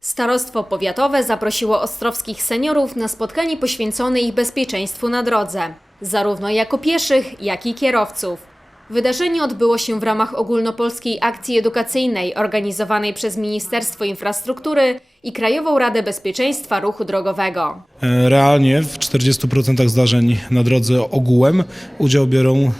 Starostwo powiatowe zaprosiło ostrowskich seniorów na spotkanie poświęcone ich bezpieczeństwu na drodze, zarówno jako pieszych, jak i kierowców. Wydarzenie odbyło się w ramach ogólnopolskiej akcji edukacyjnej organizowanej przez Ministerstwo Infrastruktury i Krajową Radę Bezpieczeństwa Ruchu Drogowego. E, Realnie w 40% zdarzeń na drodze ogółem udział biorą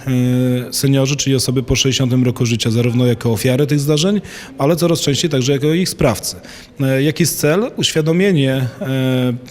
e, seniorzy, czyli osoby po 60 roku życia, zarówno jako ofiary tych zdarzeń, ale coraz częściej także jako ich sprawcy. E, Jaki jest cel? Uświadomienie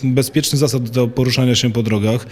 bezpiecznych zasad do poruszania się po drogach,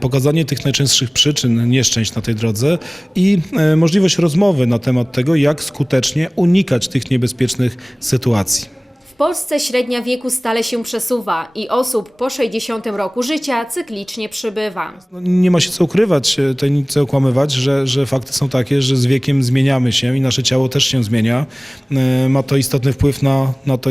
pokazanie tych najczęstszych przyczyn nieszczęść na tej drodze i możliwość rozmowy na temat tego, jak skutecznie unikać tych niebezpiecznych sytuacji. Polsce średnia wieku stale się przesuwa i osób po 60 roku życia cyklicznie przybywa. No, nie ma się co ukrywać, e, tutaj co okłamywać, że, że fakty są takie, że z wiekiem zmieniamy się i nasze ciało też się zmienia. E, Ma to istotny wpływ na, na to,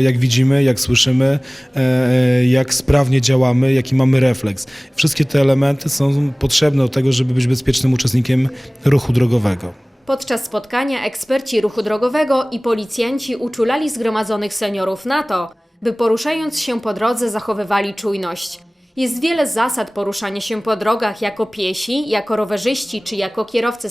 jak widzimy, jak słyszymy, e, jak sprawnie działamy, jaki mamy refleks. Wszystkie te elementy są potrzebne do tego, żeby być bezpiecznym uczestnikiem ruchu drogowego. Podczas spotkania eksperci ruchu drogowego i policjanci uczulali zgromadzonych seniorów na to, by poruszając się po drodze zachowywali czujność. Jest wiele zasad poruszania się po drogach jako piesi, jako rowerzyści czy jako kierowcy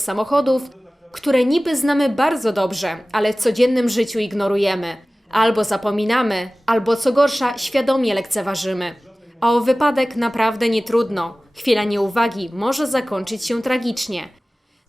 samochodów, które niby znamy bardzo dobrze, ale w codziennym życiu ignorujemy. Albo zapominamy, albo co gorsza, świadomie lekceważymy. A o wypadek naprawdę nie trudno. Chwila nieuwagi może zakończyć się tragicznie.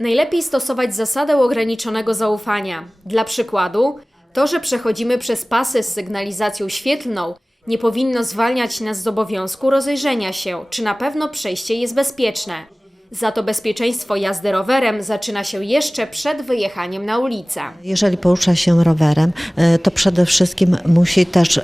Najlepiej stosować zasadę ograniczonego zaufania. Dla przykładu, to, że przechodzimy przez pasy z sygnalizacją świetlną, nie powinno zwalniać nas z obowiązku rozejrzenia się, czy na pewno przejście jest bezpieczne. Za to bezpieczeństwo jazdy rowerem zaczyna się jeszcze przed wyjechaniem na ulicę. Jeżeli porusza się rowerem, y, to przede wszystkim musi też y,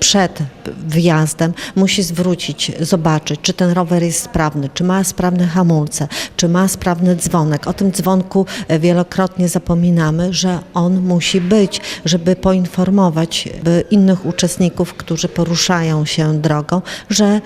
przed wyjazdem musi zwrócić, zobaczyć, czy ten rower jest sprawny, czy ma sprawne hamulce, czy ma sprawny dzwonek. O tym dzwonku y, wielokrotnie zapominamy, że on musi być, żeby poinformować innych uczestników, którzy poruszają się drogą, że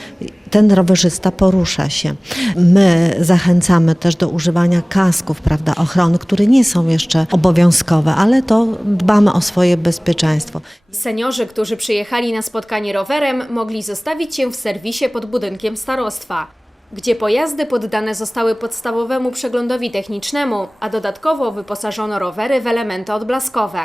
ten rowerzysta porusza się. My zachęcamy też do używania kasków, prawda, ochrony, które nie są jeszcze obowiązkowe, ale to dbamy o swoje bezpieczeństwo. Seniorzy, którzy przyjechali na spotkanie rowerem, mogli zostawić się w serwisie pod budynkiem starostwa, gdzie pojazdy poddane zostały podstawowemu przeglądowi technicznemu, a dodatkowo wyposażono rowery w elementy odblaskowe.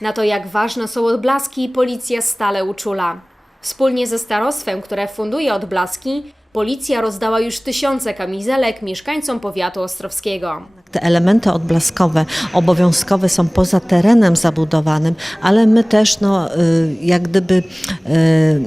Na to, jak ważne są odblaski, policja stale uczula. Wspólnie ze starostwem, które funduje odblaski, policja rozdała już tysiące kamizelek mieszkańcom powiatu ostrowskiego. Te elementy odblaskowe obowiązkowe są poza terenem zabudowanym, ale my też no, y, jak gdyby y,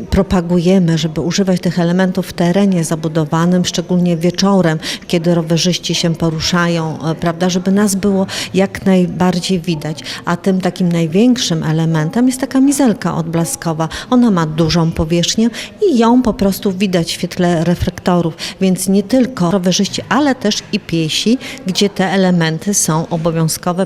propagujemy, żeby używać tych elementów w terenie zabudowanym, szczególnie wieczorem, kiedy rowerzyści się poruszają, y, prawda, żeby nas było jak najbardziej widać. A tym takim największym elementem jest ta kamizelka odblaskowa. Ona ma dużą powierzchnię i ją po prostu widać w świetle reflektorów, więc nie tylko rowerzyści, ale też i piesi, gdzie te elementy są obowiązkowe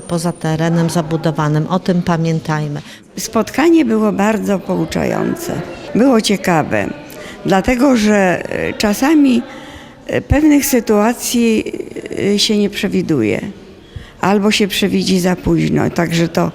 poza terenem zabudowanym. O tym pamiętajmy. Spotkanie było bardzo pouczające. Było ciekawe, dlatego że e, czasami e, pewnych sytuacji e, się nie przewiduje, albo się przewidzi za późno. Także to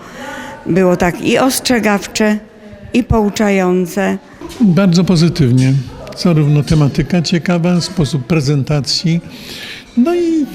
było tak i ostrzegawcze, i pouczające. Bardzo pozytywnie. Zarówno tematyka ciekawa, sposób prezentacji, no i,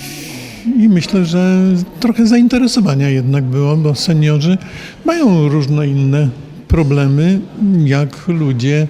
i myślę, że trochę zainteresowania jednak było, bo seniorzy mają różne inne problemy, jak ludzie,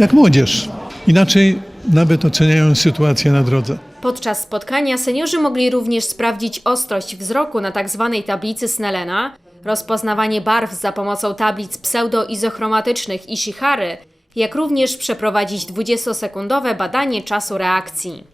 jak młodzież. Inaczej nawet oceniają sytuację na drodze. Podczas spotkania seniorzy mogli również sprawdzić ostrość wzroku na tzw. tablicy Snellena, rozpoznawanie barw za pomocą tablic pseudoizochromatycznych Ishihary, jak również przeprowadzić 20-sekundowe badanie czasu reakcji.